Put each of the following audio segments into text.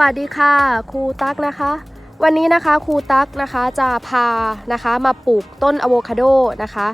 วัสดีค่ะครูตั๊กนะคะ วันนี้นะคะครูตั๊กนะคะจะพานะคะมาปลูกต้นอะโวคาโดนะคะ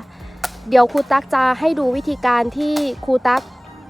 เดี๋ยวครูตั๊กจะให้ดูวิธีการที่ครูตั๊ก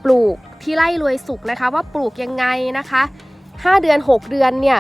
ปลูกที่ไร่รวยสุขนะคะ ว่าปลูกยังไงนะคะ 5 เดือน 6 เดือนเนี่ย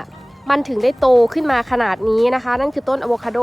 มันถึงได้โตขึ้นมาขนาดนี้นะคะ นั่นคือต้นอะโวคาโด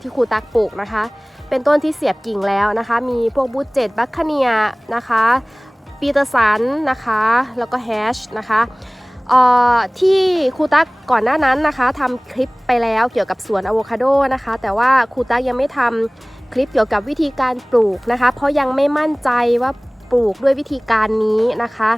ที่ครูตั๊กปลูกนะคะ เป็นต้นที่เสียบกิ่งแล้วนะคะ มีพวกบูเจตบัคคเนียนะคะปีเตอร์สันนะคะ แล้วก็แฮชนะคะ ที่ครูตั๊กก่อนหน้านั้นนะคะทำคลิปไปแล้วเกี่ยวกับสวนอะโวคาโดนะคะ แต่ว่าครูตั๊กยังไม่ทำคลิปเกี่ยวกับวิธีการปลูกนะคะ เพราะยังไม่มั่นใจว่าปลูกด้วยวิธีการนี้นะคะ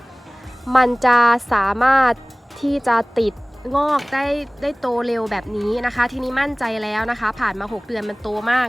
มันจะสามารถที่จะติดงอกได้ได้โตเร็วแบบนี้นะคะ ทีนี้มั่นใจแล้วนะคะ ผ่านมา 6 เดือนมันโตมาก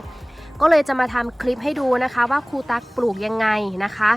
ก็เลยจะมาทำคลิปให้ดูนะคะ ว่าครูตักปลูกยังไงนะคะ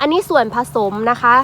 อันนี้ส่วนผสมนะคะ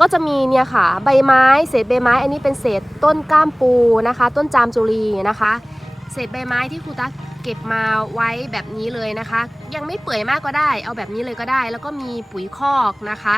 ก็จะมีเนี่ยค่ะใบไม้เศษใบไม้ อันนี้เป็นเศษต้นก้ามปูนะคะ ต้นจามจุรีนะคะ เศษใบไม้ที่ครูตักเก็บมาไว้แบบนี้เลยนะคะ ยังไม่เปื่อยมากก็ได้ เอาแบบนี้เลยก็ได้ แล้วก็มีปุ๋ยคอกนะคะ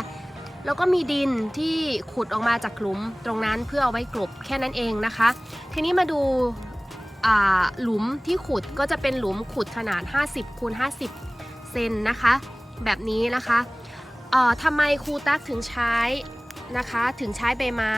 แล้วก็มีดินที่ขุดออกมาจากหลุมตรงนั้นเพื่อเอาไว้กลบแค่นั้นเองนะคะ ทีนี้มาดูหลุมที่ขุดก็จะเป็นหลุมขุดขนาด 50คูณ50 เซนนะคะ แบบนี้นะคะ อ่อทำไมครูตักถึงใช้นะคะถึงใช้ใบไม้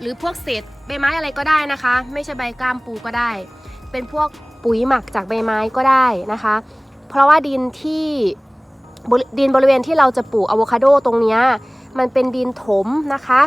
หรือพวกเศษใบไม้อะไรก็ได้นะคะ ไม่ใช่ใบกล้ามปูก็ได้ เป็นพวกปุ๋ยหมักจากใบไม้ก็ได้นะคะ เพราะว่าดินที่ดินบริเวณที่เราจะปลูกอะโวคาโดตรงนี้มันเป็นดินถมนะคะ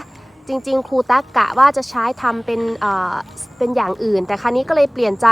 จริงๆ ครูตักกะว่าจะใช้ทำเป็นเอ่อเป็นอย่างอื่น แต่ครั้นี้ก็เลยเปลี่ยนใจ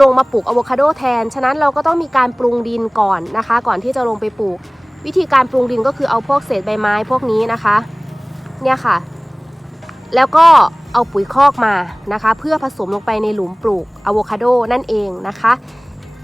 ลงมาปลูกอะโวคาโดแทน ฉะนั้นเราก็ต้องมีการปรุงดินก่อนนะคะ ก่อนที่จะลงไปปลูก วิธีการปรุงดินก็คือเอาพวกเศษใบไม้พวกนี้นะคะ เนี่ยค่ะ แล้วก็เอาปุ๋ยคอกมานะคะ เพื่อผสมลงไปในหลุมปลูกอะโวคาโดนั่นเองนะคะ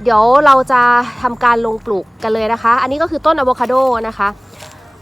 เดี๋ยวเราจะทำการลงปลูกกันเลยนะคะ อันนี้ก็คือต้นอะโวคาโดนะคะ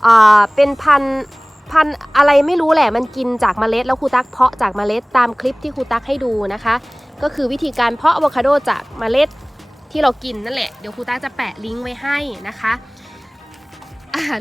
อ่าเป็นพันธุ์พันธุ์อะไรไม่รู้แหละมันกินจากเมล็ด แล้วครูตักเพาะจากเมล็ดตามคลิปที่ครูตักให้ดูนะคะ ก็คือวิธีการเพาะอะโวคาโดจากเมล็ดที่เรากินนั่นแหละเดี๋ยวครูตักจะแปะลิงก์ไว้ให้นะคะ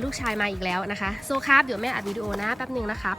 ลูกชายมาอีกแล้วนะคะ โซครับ เดี๋ยวแม่อัดวิดีโอนะแป๊บหนึ่งนะครับ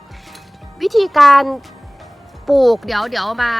วิธีการปลูกเดี๋ยวเดี๋ยวมา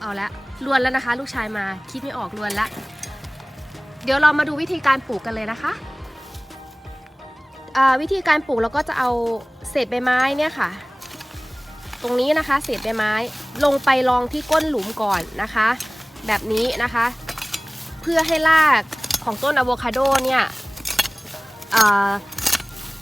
เอาละลวนแล้วนะคะ ลูกชายมาคิดไม่ออกลวนละเดี๋ยวเรามาดูวิธีการปลูกกันเลยนะคะวิธีการปลูกเราก็จะเอาเศษใบไม้เนี่ยค่ะ ตรงนี้นะคะ เศษใบไม้ลงไปรองที่ก้นหลุมก่อนนะคะ แบบนี้นะคะ เพื่อให้รากของต้นอะโวคาโดเนี่ย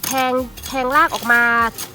แทงแทงรากออกมา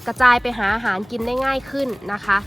กระจายไปหาอาหารกินได้ง่ายขึ้นนะคะ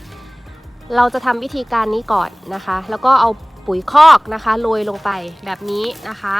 เราจะทำวิธีการนี้ก่อนนะคะ แล้วก็เอาปุ๋ยคอกนะคะโรยลงไปแบบนี้นะคะ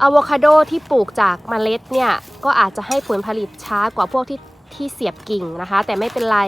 อะโวคาโดที่ปลูกจากเมล็ดเนี่ยก็อาจจะให้ผลผลิตช้ากว่าพวกที่ที่เสียบกิ่งนะคะ แต่ไม่เป็นไร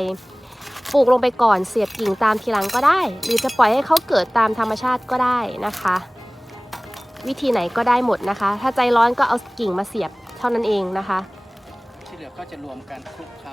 ปลูกลงไปก่อนเสียบกิ่งตามทีหลังก็ได้ หรือจะปล่อยให้เขาเกิดตามธรรมชาติก็ได้นะคะ วิธีไหนก็ได้หมดนะคะ ถ้าใจร้อนก็เอากิ่งมาเสียบเท่านั้นเองนะคะที่เหลือก็จะรวมกันคลุกเคล้า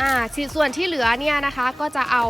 อ่าสิส่วนที่เหลือเนี่ยนะคะก็จะเอา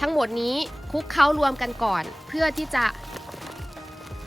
ทั้งหมดนี้คลุกเคล้ารวมกันก่อน เพื่อที่จะ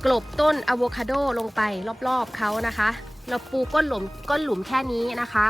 กลบต้นอะโวคาโดลงไปรอบๆเขานะคะ เราปูก้นหลุมก้นหลุมแค่นี้นะคะ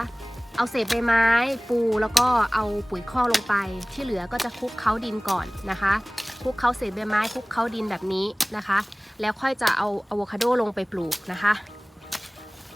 เอาเศษใบไม้ปูแล้วก็เอาปุ๋ยคอกลงไป ที่เหลือก็จะคลุกเคล้าดินก่อนนะคะคลุกเคล้าเศษใบไม้คลุกเคล้าดินแบบนี้นะคะ แล้วค่อยจะเอาอะโวคาโดลงไปปลูกนะคะ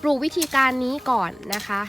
ปลูกวิธีการนี้ก่อนนะคะ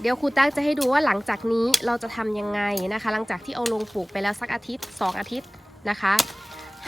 เดี๋ยวครูตั้งจะให้ดูว่าหลังจากนี้เราจะทำยังไงนะคะ หลังจากที่เอาลงปลูกไปแล้วสักอาทิตย์ 2 อาทิตย์นะคะ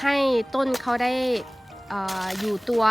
ให้ต้นเขาได้อออยู่ตัว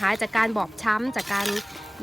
หายจากการบอบช้ำจากการ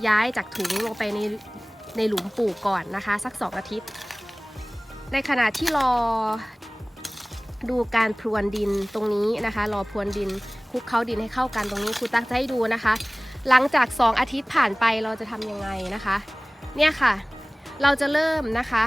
ย้ายจากถุงลงไปใน ในหลุมปลูกก่อนนะคะ สัก 2 อาทิตย์ ในขณะที่รอดูการพรวนดินตรงนี้นะคะ รอพรวนดินคลุกเคล้าดินให้เข้ากันตรงนี้ครูตั้งจะให้ดูนะคะ หลังจาก 2 อาทิตย์ผ่านไปเราจะทำยังไงนะคะ เนี่ยค่ะ เราจะเริ่มนะคะ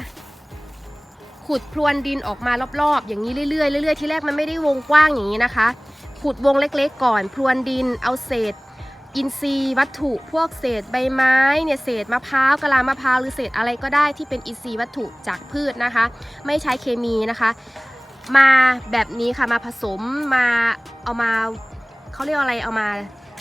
ขุดพรวนดินออกมารอบๆ อย่างนี้เรื่อยๆเรื่อยๆที่แรกมันไม่ได้วงกว้างอย่างนี้นะคะ ขุดวงเล็กๆ ก่อนพรวนดินเอาเศษ อินทรีย์วัตถุพวกเศษใบไม้เนี่ยเศษมะพร้าวกะลามะพร้าวหรือเศษอะไรก็ได้ที่เป็นอินทรีย์วัตถุจากพืชนะคะ ไม่ใช้เคมีนะคะ มาแบบนี้ค่ะมาผสมมาเอามาเขาเรียกอะไรเอามา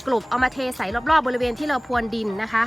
กลบเอามาเทใส่รอบๆบริเวณที่เราพรวนดินนะคะ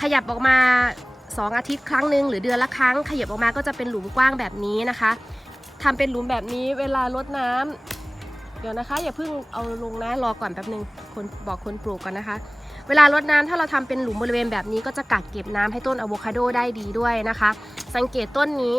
ขยับออกมา 2 อาทิตย์ครั้งหนึ่งหรือเดือนละครั้ง ขยับออกมาก็จะเป็นหลุมกว้างแบบนี้นะคะทำเป็นหลุมแบบนี้เวลารดน้ำ เดี๋ยวนะคะ อย่าเพิ่งเอาลงนะรอก่อนแป๊บนึงคนบอกคนปลูกก่อนนะคะ เวลารดน้ำถ้าเราทำเป็นหลุมบริเวณแบบนี้ก็จะกักเก็บน้ำให้ต้นอะโวคาโดได้ดีด้วยนะคะ สังเกตต้นนี้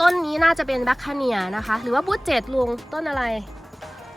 ต้นนี้น่าจะเป็นแบคคาเนียนะคะ หรือว่าบูทเจ็ดลุงต้นอะไร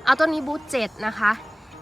เอาต้นนี้บูทเจ็ดนะคะ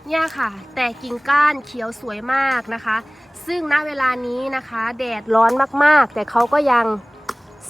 เนี่ยค่ะ แต่กิ่งก้านเขียวสวยมากนะคะ ซึ่งณเวลานี้นะคะ แดดร้อนมากๆ แต่เขาก็ยัง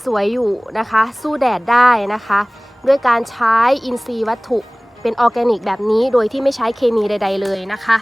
สวยอยู่นะคะ สู้แดดได้นะคะ ด้วยการใช้อินทรีย์วัตถุเป็นออร์แกนิกแบบนี้โดยที่ไม่ใช้เคมีใด ๆ เลยนะคะ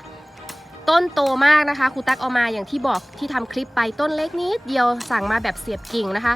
ต้นโตมากนะคะครูตักเอามาอย่างที่บอกที่ทำคลิปไปต้นเล็กนิดเดียวสั่งมาแบบเสียบกิ่งนะคะ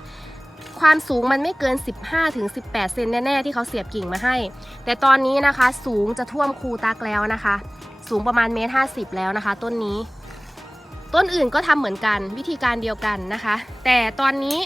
ความสูงมันไม่เกิน 15-18 เซนแน่ ๆ ที่เขาเสียบกิ่งมาให้ แต่ตอนนี้นะคะสูงจะท่วมคูตักแล้วนะคะ สูงประมาณเมตรห้าสิบแล้วนะคะ ต้นนี้ ต้นอื่นก็ทำเหมือนกันวิธีการเดียวกันนะคะ แต่ตอนนี้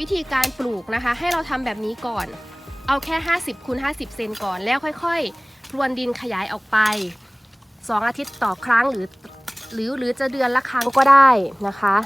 วิธีการปลูกนะคะ ให้เราทำแบบนี้ก่อน เอาแค่ 50คูณ50 เซนก่อนแล้วค่อยๆพรวนดินขยายออกไป 2 อาทิตย์ต่อครั้งหรือหรือหรือจะเดือนละครั้งก็ได้นะคะ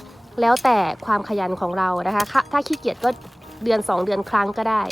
แล้วแต่ความขยันของเรานะคะถ้าถ้าขี้เกียจก็เดือน 2 เดือนครั้งก็ได้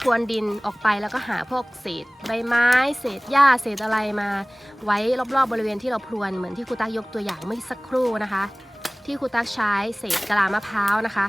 พรวนดินออกไปแล้วก็หาพวกเศษใบไม้ เศษหญ้าเศษอะไรมา ไว้รอบๆบริเวณที่เราพรวนเหมือนที่ครูตักยกตัวอย่างเมื่อสักครู่นะคะ ที่ครูตักใช้เศษกะลามะพร้าวนะคะ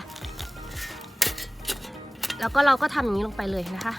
แล้วก็เราก็ทำอย่างนี้ลงไปเลยนะคะ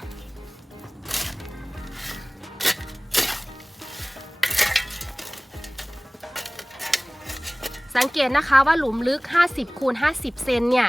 สังเกตนะคะว่าหลุมลึก 50คูณ50 เซนเนี่ย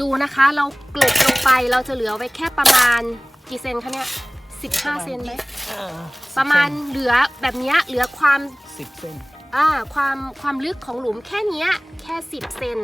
ดูนะคะเรากลบลงไปเราจะเหลือไว้แค่ประมาณกี่เซนคะเนี่ย15 เซนไหมประมาณเหลือแบบเนี้ยเหลือความสิบเส้นอ่าความความลึกของหลุมแค่เนี้ย แค่ 10 เซน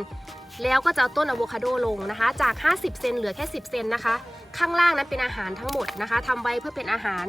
แล้วก็จะเอาต้นอะโวคาโดลงนะคะ จาก 50 เซนเหลือแค่ 10 เซนนะคะ ข้างล่างนั้นเป็นอาหารทั้งหมดนะคะทำไว้เพื่อเป็นอาหาร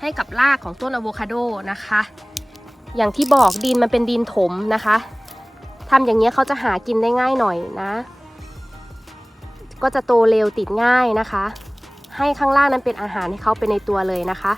ให้กับรากของต้นอะโวคาโดนะคะ อย่างที่บอกดินมันเป็นดินถมนะคะทำอย่างเงี้เขาจะหากินได้ง่ายหน่อยนะ ก็จะโตเร็วติดง่ายนะคะ ให้ข้างล่างนั้นเป็นอาหารให้เขาไปในตัวเลยนะคะ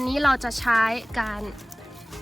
อันนี้เราจะใช้การ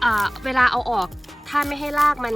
อ่าเวลาเอาออกถ้าไม่ให้รากมัน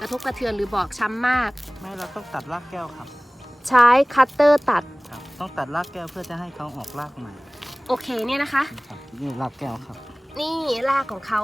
กระทบกระเทือนหรือบอกช้ำมาก ไม่เราต้องตัดรากแก้วครับ ใช้คัตเตอร์ตัดครับต้องตัดรากแก้วเพื่อจะให้เขาออกรากใหม่โอเคเนี่ยนะคะครับนี่รากแก้วครับ นี่รากของเขา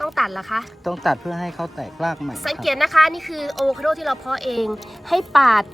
ต้องตัดเหรอคะต้องตัดเพื่อให้เขาแตกรากใหม่สังเกคตนะคะนี่คือโอโวคาโดที่เราเพาะเองให้ปาด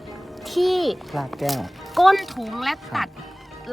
ที่รับรากแก้ว ก้นถุงและตัด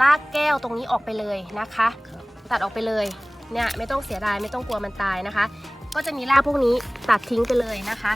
รากแก้วตรงนี้ออกไปเลยนะคะครับ ตัดออกไปเลยเนี่ยไม่ต้องเสียดายไม่ต้องกลัวมันตายนะคะ ก็จะมีรากพวกนี้ตัดทิ้งไปเลยนะคะ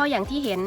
ราะอย่างที่เห็น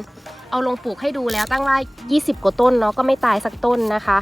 เอาลงปลูกให้ดูแล้วตั้งไร่ 20 กว่าต้นเนาะก็ไม่ตายสักต้นนะคะ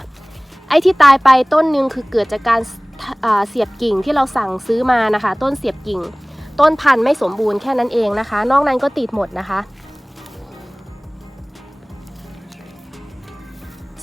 ไอ้ที่ตายไปต้นนึงคือเกิดจากการเสียบกิ่งที่เราสั่งซื้อมานะคะ ต้นเสียบกิ่ง ต้นพันธุ์ไม่สมบูรณ์แค่นั้นเองนะคะ นอกนั้นก็ติดหมดนะคะ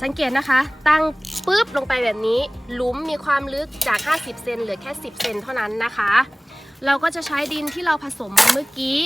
สังเกตนะคะ ตั้งปุ๊บลงไปแบบนี้ หลุมมีความลึกจาก 50 เซนเหลือแค่ 10 เซนเท่านั้นนะคะ เราก็จะใช้ดินที่เราผสมเมื่อกี้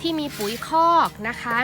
ที่มีปุ๋ยคอกนะคะ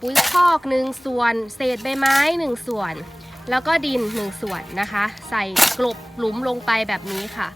ปุ๋ยคอกหนึ่งส่วน เศษใบไม้หนึ่งส่วน แล้วก็ดินหนึ่งส่วนนะคะ ใส่กลบหลุมลงไปแบบนี้ค่ะ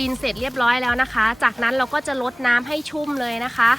ดินเสร็จเรียบร้อยแล้วนะคะ จากนั้นเราก็จะลดน้ำให้ชุ่มเลยนะคะ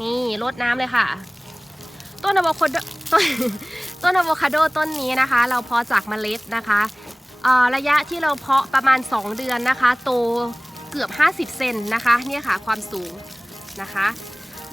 นี่ลดน้ำเลยค่ะ ต้นอะโวคาโดต้นต้นอะโวคาโดต้นนี้นะคะ เราเพาะจากเมล็ดนะคะเอ่อระยะที่เราเพาะประมาณ 2 เดือนนะคะ โตเกือบ 50 เซนนะคะเนี่ยค่ะความสูงนะคะ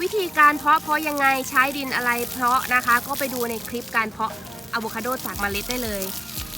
วิธีการเพาะเพาะยังไงใช้ดินอะไรเพาะนะคะ ก็ไปดูในคลิปการเพาะอะโวคาโดจากเมล็ดได้เลย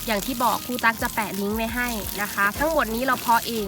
อย่างที่บอกครูตักจะแปะลิงก์ไว้ให้นะคะ ทั้งหมดนี้เราเพาะเอง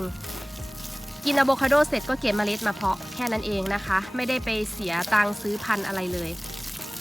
กินอะโวคาโดเสร็จก็เก็บเมล็ดมาเพาะแค่นั้นเองนะคะ ไม่ได้ไปเสียตังค์ซื้อพันธุ์อะไรเลย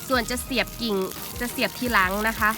ส่วนจะเสียบกิ่งจะเสียบทีหลังนะคะ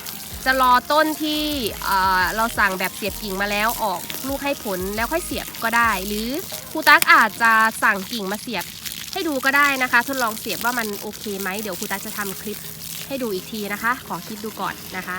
จะรอต้นที่เเราสั่งแบบเสียบกิ่งมาแล้วออกลูกให้ผลแล้วค่อยเสียบก็ได้ หรือครูตักอาจจะสั่งกิ่งมาเสียบให้ดูก็ได้นะคะ ทดลองเสียบว่ามันโอเคไหมเดี๋ยวครูตักจะทำคลิปให้ดูอีกทีนะคะ ขอคลิปดูก่อนนะคะ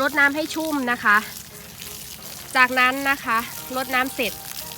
รดน้ำให้ชุ่มนะคะ จากนั้นนะคะรดน้ำเสร็จ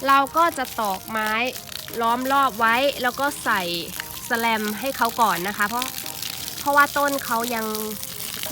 เราก็จะตอกไม้ล้อมรอบไว้ แล้วก็ใส่สแลมให้เขาก่อนนะคะ เพราะเพราะว่าต้นเขายัง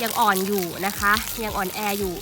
ยังอ่อนอยู่นะคะ ยังอ่อนแออยู่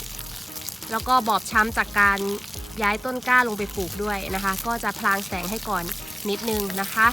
แล้วก็บอบช้ำจากการย้ายต้นกล้าลงไปปลูกด้วยนะคะ ก็จะพลางแสงให้ก่อนนิดนึงนะคะ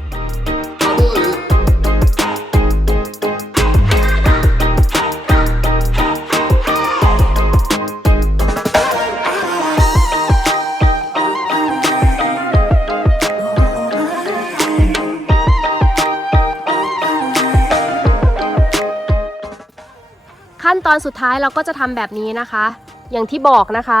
ขั้นตอนสุดท้ายเราก็จะทำแบบนี้นะคะ อย่างที่บอกนะคะ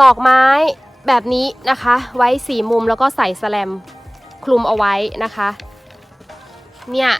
ตอกไม้แบบนี้นะคะ ไว้สี่มุมแล้วก็ใส่สแลมคลุมเอาไว้นะคะ เนี่ย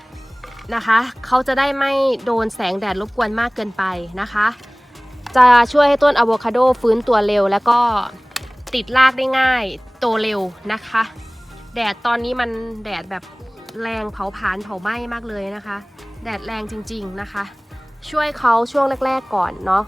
นะคะเขาจะได้ไม่โดนแสงแดดรบกวนมากเกินไปนะคะ จะช่วยให้ต้นอะโวคาโดฟื้นตัวเร็ว แล้วก็ติดรากได้ง่าย โตเร็วนะคะ แดดตอนนี้มันแดดแบบแรงเผาผลาญเผาไหม้มากเลยนะคะ แดดแรงจริง ๆนะคะ ช่วยเขาช่วงแรก ๆ ก่อนเนาะ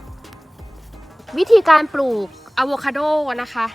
วิธีการปลูกอะโวคาโดนะคะ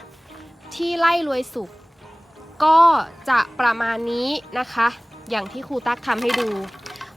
ที่ไล่รวยสุกก็จะประมาณนี้นะคะ อย่างที่ครูตั๊กทำให้ดู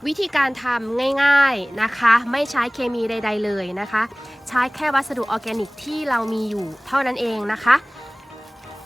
วิธีการทำง่ายๆนะคะ ไม่ใช้เคมีใด ๆ เลยนะคะ ใช้แค่วัสดุออร์แกนิกที่เรามีอยู่เท่านั้นเองนะคะ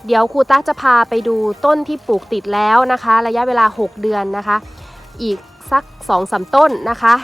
เดี๋ยวครูตั๊กจะพาไปดูต้นที่ปลูกติดแล้วนะคะ ระยะเวลา 6 เดือนนะคะ อีกสัก2-3สามต้นนะคะ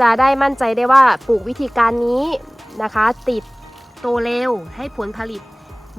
จะได้มั่นใจได้ว่าปลูกวิธีการนี้นะคะ ติดโตเร็วให้ผลผลิต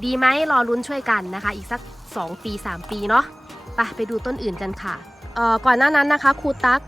ดีไหมรอลุ้นช่วยกันนะคะ อีกสัก 2 ปี 3 ปีเนาะไปไปดูต้นอื่นกันค่ะก่อนหน้านั้นนะคะครูตั๊ก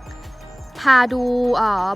พาดู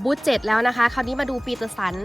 บูธเจ็ดแล้วนะคะ คราวนี้มาดูปีเตอร์สัน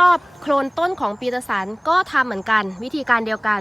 รอบๆ โคลนต้นของปีเตอร์สันก็ทำเหมือนกันวิธีการเดียวกัน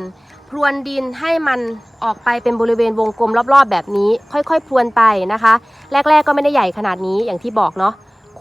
พรวนดินให้มันออกไปเป็นบริเวณวงกลมรอบๆ แบบนี้ ค่อยๆ พรวนไปนะคะ แรก ๆ ก็ไม่ได้ใหญ่ขนาดนี้อย่างที่บอกเนาะ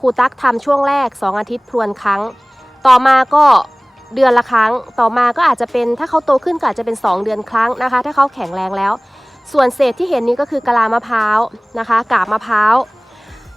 รูตักทำช่วงแรก 2 อาทิตย์พรวนครั้ง ต่อมาก็เดือนละครั้ง ต่อมาก็อาจจะเป็นถ้าเขาโตขึ้นก็อาจจะเป็น 2 เดือนครั้งนะคะ ถ้าเขาแข็งแรงแล้ว ส่วนเศษที่เห็นนี้ก็คือกะลามะพร้าวนะคะกาบมะพร้าว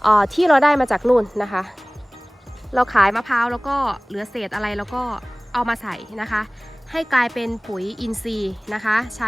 ออที่เราได้มาจากนู่นนะคะ เราขายมะพร้าวแล้วก็เหลือเศษอะไรแล้วก็เอามาใส่นะคะ ให้กลายเป็นปุ๋ยอินทรีย์นะคะ ใช้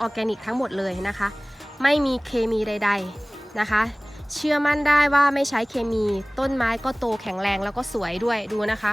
ออร์แกนิกทั้งหมดเลยนะคะ ไม่มีเคมีใด ๆนะคะ เชื่อมั่นได้ว่าไม่ใช้เคมี ต้นไม้ก็โตแข็งแรงแล้วก็สวยด้วยดูนะคะ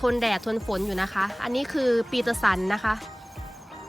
ทนแดดทนฝนอยู่นะคะ อันนี้คือปีเตอร์สันนะคะ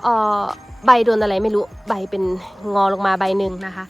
เอ่อใบโดนอะไรไม่รู้ใบเป็นงอลงมาใบหนึ่งนะคะ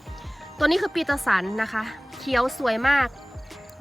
ตัวนี้คือปีเตอร์สันนะคะ เขียวสวยมาก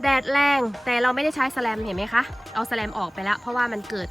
แดดแรงแต่เราไม่ได้ใช้แสแลมเห็นไหมคะเอาแสแลมออกไปแล้ว เพราะว่ามันเกิด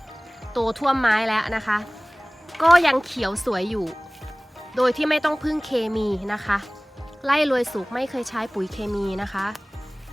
โตท่วมไม้แล้วนะคะ ก็ยังเขียวสวยอยู่ โดยที่ไม่ต้องพึ่งเคมีนะคะ ไล่รวยสุกไม่เคยใช้ปุ๋ยเคมีนะคะ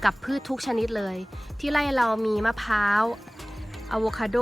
กับพืชทุกชนิดเลย ที่ไร่เรามีมะพร้าวอะโวคาโด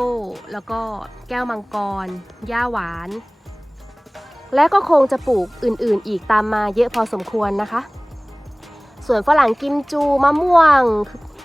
แล้วก็แก้วมังกรหญ้าหวาน และก็คงจะปลูกอื่นๆ อีกตามมาเยอะพอสมควรนะคะ ส่วนฝรั่งกิมจูมะม่วง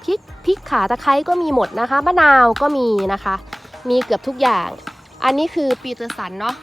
พริกพริกขาตะไคร้ก็มีหมดนะคะมะนาวก็มีนะคะ มีเกือบทุกอย่าง อันนี้คือปีเตอร์สันเนาะ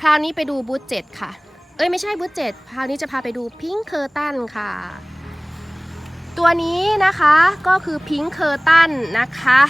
คราวนี้ไปดูบูธเจ็ดค่ะ เอ้ยไม่ใช่บูธเจ็ดคราวนี้จะพาไปดูพิงค์เคอร์ตันค่ะ ตัวนี้นะคะก็คือพิงค์เคอร์ตันนะคะ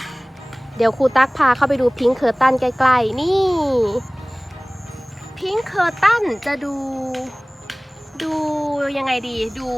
เดี๋ยวครูตั๊กพาเข้าไปดูพิงค์เคอร์ตันใกล้ๆ นี่พิงค์เคอร์ตันจะดู ดูยังไงดี ดู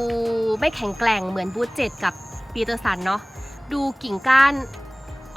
ไม่แข็งแกร่งเหมือนบูธเจ็ดกับปีเตอร์สันเนาะดูกิ่งก้าน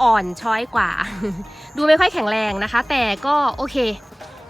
อ่อนช้อยกว่า ดูไม่ค่อยแข็งแรงนะคะ แต่ก็โอเค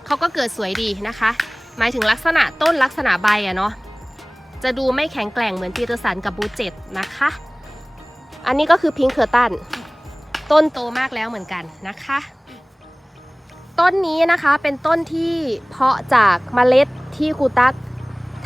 เขาก็เกิดสวยดีนะคะ หมายถึงลักษณะต้นลักษณะใบอะเนาะจะดูไม่แข็งแกร่งเหมือนปีเตอร์สันกับบูเจ็ตนะคะ อันนี้ก็คือพิงค์เคอร์ตันต้นโตมากแล้วเหมือนกันนะคะ ต้นนี้นะคะเป็นต้นที่เพาะจากเมล็ดที่ครูตั๊ก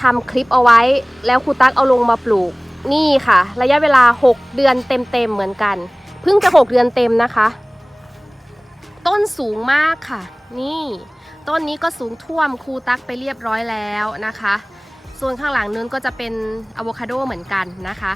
ทำคลิปเอาไว้ แล้วครูตั๊กเอาลงมาปลูกนี่ค่ะ ระยะเวลา 6 เดือนเต็มๆเหมือนกันเพิ่งจะ 6 เดือนเต็มนะคะ ต้นสูงมากค่ะ นี่ ต้นนี้ก็สูงท่วมครูตั๊กไปเรียบร้อยแล้วนะคะ ส่วนข้างหลังนู้นก็จะเป็นอะโวคาโดเหมือนกันนะคะ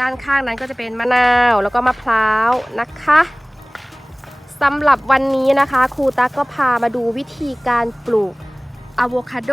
ด้านข้างนั้นก็จะเป็นมะนาวแล้วก็มะพร้าวนะคะสำหรับวันนี้นะคะครูตั๊กก็พามาดูวิธีการปลูกอะโวคาโด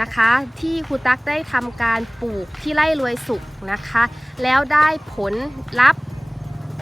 นะคะที่ครูตั๊กได้ทำการปลูกที่ไร่รวยสุขนะคะ แล้วได้ผลลัพธ์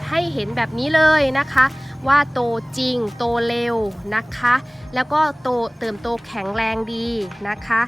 ให้เห็นแบบนี้เลยนะคะ ว่าโตจริง โตเร็วนะคะ แล้วก็โตเติมโตแข็งแรงดีนะคะ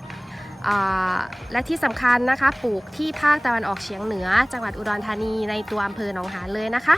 และที่สำคัญนะคะ ปลูกที่ภาคตะวันออกเฉียงเหนือ จังหวัดอุดรธานีในตัวอำเภอหนองหานเลยนะคะ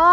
ก็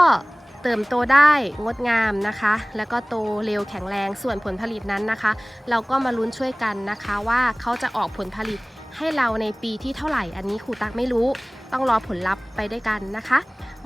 เติมโตได้งดงามนะคะ แล้วก็โตเร็วแข็งแรงส่วนผลผลิตนั้นนะคะ เราก็มาลุ้นช่วยกันนะคะว่าเขาจะออกผลผลิตให้เราในปีที่เท่าไหร่อันนี้ครูตักไม่รู้ ต้องรอผลลัพธ์ไปด้วยกันนะคะ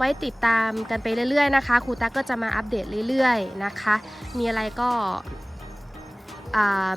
ไว้ติดตามกันไปเรื่อยๆนะคะครูตั๊กก็จะมาอัปเดตเรื่อยๆนะคะ มีอะไรก็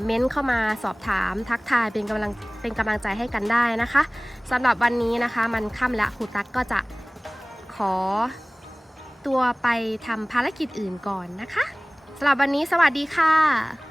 เม้นเข้ามาสอบถามทักทายเป็นกำลังเป็นกำลังใจให้กันได้นะคะสำหรับวันนี้นะคะ มันค่ำแล้วครูตั๊กก็จะขอตัวไปทำภารกิจอื่นก่อนนะคะสำหรับวันนี้สวัสดีค่ะ